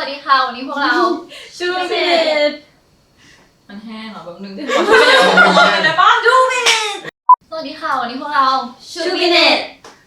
วัสดีค่ะ วันนี้พวกเราชูเบตมันแห้งเหรอแบบนึงขอช่วยกันได้ปะดูมิสวัสดีค่ะ วันนี้พวกเราชูบิเนต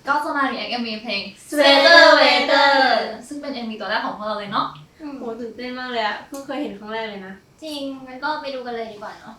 ก็จะมา react MV เพลง Sweater Weather ซึ่งเป็น MV ตัวแรกของพวกเราเลยเนาะโหตื่นเต้นมากเลยอะเพิ่งเคยเห็นครั้งแรกเลยนะ จริงงั้นก็ไปดูกันเลยดีกว่าเนาะ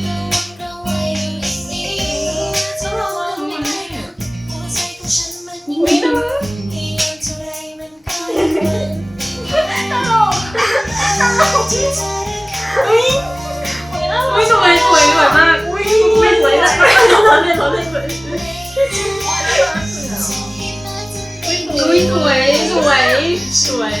สวย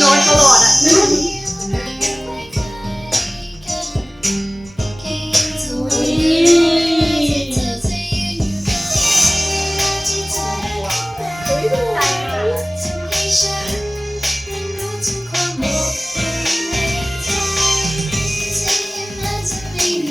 ทิ้งโน้ตลอดอะอุ้ย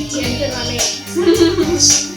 เขียนขึ้นมาเล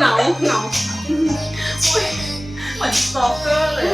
เราหนาวหนาวเหมือนสตอกเกอร์เลย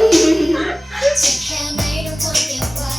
จะ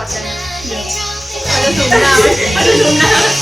าจะซูมหน้าไหมเขาจะซูมหน้า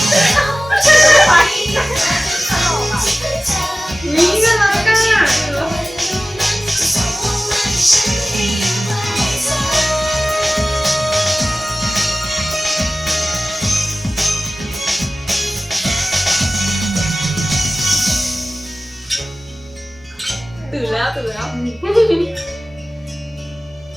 ตื่นแล้วตื่นแล้ว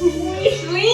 อุ้ย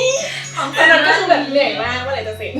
แต่นั้นก็คือแบบเหนื่อยมากเมื่อไหร่จะเสร็จ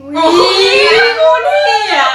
อุ้ยกูนี่อะ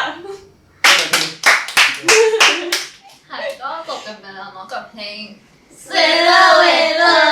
ค่ะก็จบกันไปแล้วเนาะกับเพลง Sweater Weather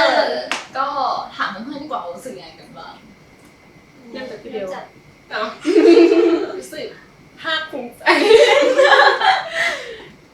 ก็ถามเพื่อนๆดีกว่าว่ารู้สึกยังไงกันบ้างเริ่มจากพี่เดียวจัดรู้สึกภาคภูมิใจ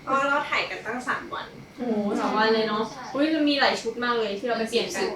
อ๋อเราถ่ายกันตั้งสามวัน โอ้โหสาม วันเลยเนาะ อุ้ยมันมีหลายชุดมากเลยที่เราไปเปลี่ยนกัน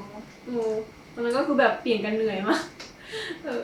โอ้ตอนนั้นก็คือแบบเปลี่ยนกันเหนื่อยมาก เออ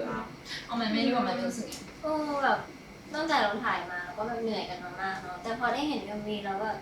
เอามันไม่ดีกว่ามันรู้สึกยังไงโอ้แบบตั้งแต่เราถ่ายมาเราก็แบบเหนื่อยกันมามากเนาะ แต่พอได้เห็นเอ็มวีแล้วแบบ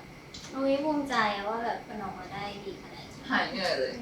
อุ้ยภูมิใจว่าแบบมันออกมาได้ดีขนาดนี้หายเหนื่อยเลย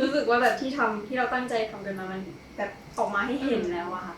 รู้สึกว่าแบบที่ทำที่เราตั้งใจทำกันมา มันแบบออกมาให้เห็นแล้วอะค่ะ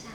ใช่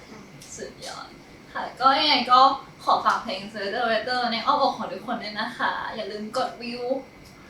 สุดยอดค่ะ ก็ยังไงก็ ขอฝากเพลง Sweater Weather ในอ้อมอกของทุกคนด้วยนะคะ อย่าลืมกดวิว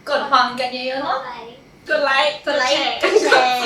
กดฟังกันเยอะๆเนาะกดไลค์กดไลค์แชร์กดแชร์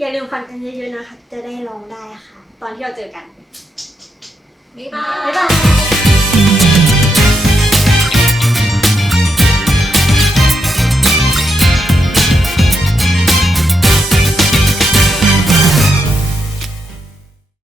อย่าลืมฟังกันเยอะๆนะคะ จะได้ร้องได้ค่ะ ตอนที่เราเจอกัน บ๊ายบายบ๊ายบาย